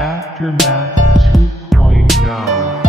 Aftermath 2.0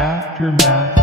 Aftermath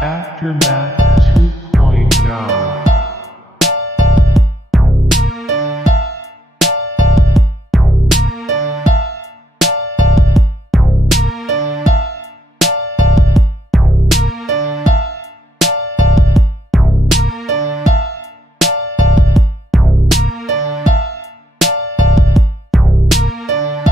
Aftermath.